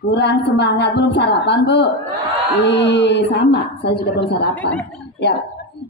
Kurang semangat belum sarapan bu? Ih sama, saya juga belum sarapan. Ya,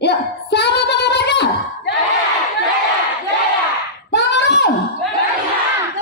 yuk sama sama ya ya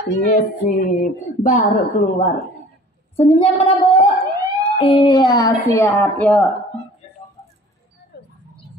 Yes, sip. baru keluar. Senyumnya mana bu? Iya siap, yuk.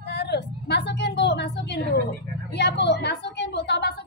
Terus, masukin bu, masukin bu. Iya bu, masukin bu, tolong masuk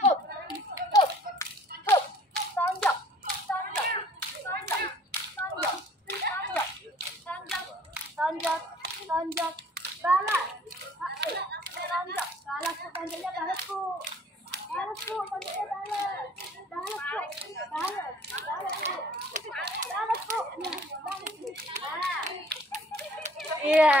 Iya.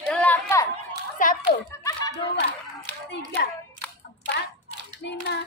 Delapan. Satu, dua, tiga, empat, lima,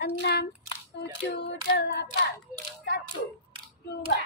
enam, tujuh, delapan. Satu, dua,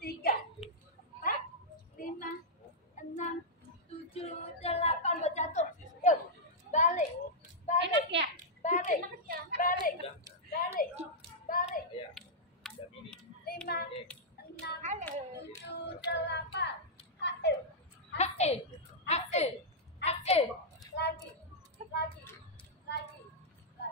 tiga,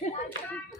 Iya.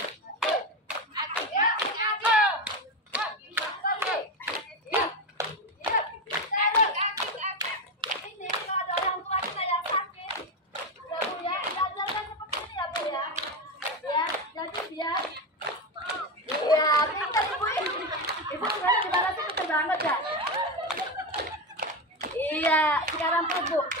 Obrigado.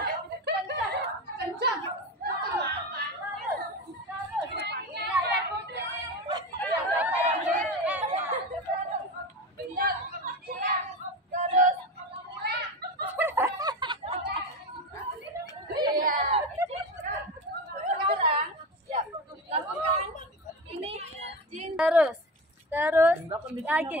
lagi.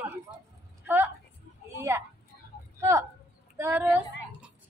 Kok iya. Kok terus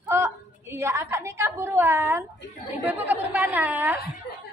kok iya akak nikah buruan. Ibu-ibu kabur panas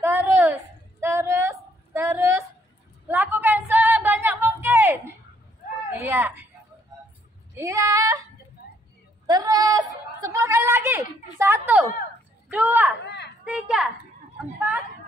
terus terus terus. Lakukan sebanyak mungkin. Iya. Iya. Terus sepuluh kali lagi. Satu dua tiga empat.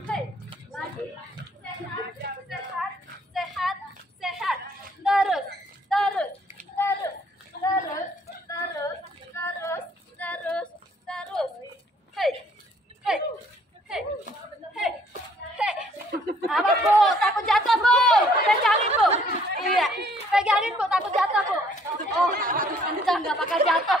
nggak bakal jatuh.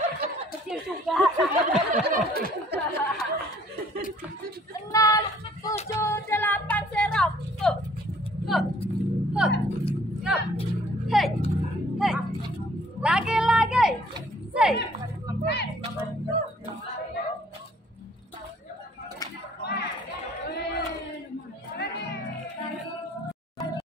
Kecil juga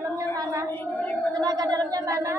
dalamnya mana tenaga dalamnya mana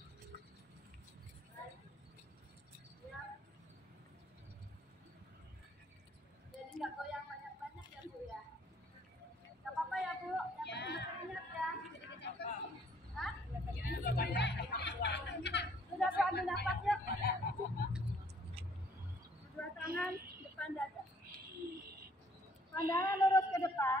Pandangan lurus ke depan.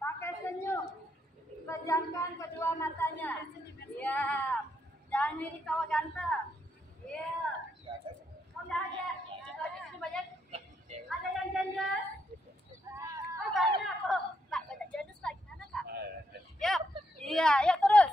Pakai senyum. Pejamkan kedua matanya. Iya. Jangan mirip kau ganteng. Iya. Kok nggak ada. banyak. Ada yang janjas? Ah. Oh banyak kok. Pak banyak janjas lagi mana kak? Iya. Iya. Yuk terus.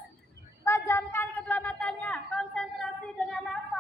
Pejamkan kedua matanya. Konsentrasi dengan nafas.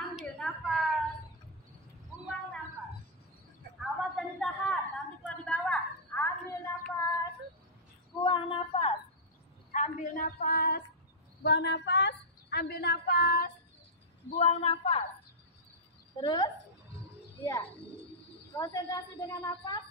Ambil nafas. Buang nafas. Awas dan ditahan. Nanti kalau di bawah. Ambil nafas. Buang nafas. Ambil nafas. Buang nafas. Ambil nafas. Buang nafas. Terus. Iya. Konsentrasi dengan nafas.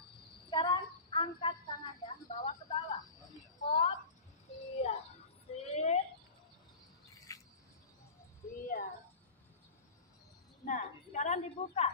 Sekarang angkat tangannya, bawa ke bawah. Hop. Iya. Sit. Iya. Nah, sekarang dibuka.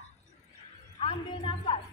Ambil nafas.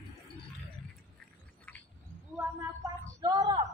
Buang nafas, dorong.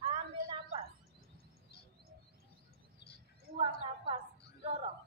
Ambil nafas. Buang nafas, dorong.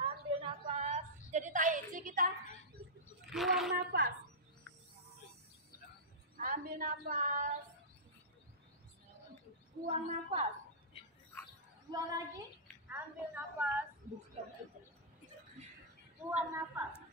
Ambil nafas. Jadi tai kita. Buang nafas. Ambil nafas. Buang nafas. Buang lagi. Ambil nafas. Buang nafas.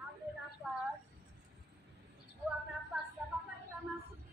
Ambil nafas. Buang nafas. Gak apa-apa kita masukin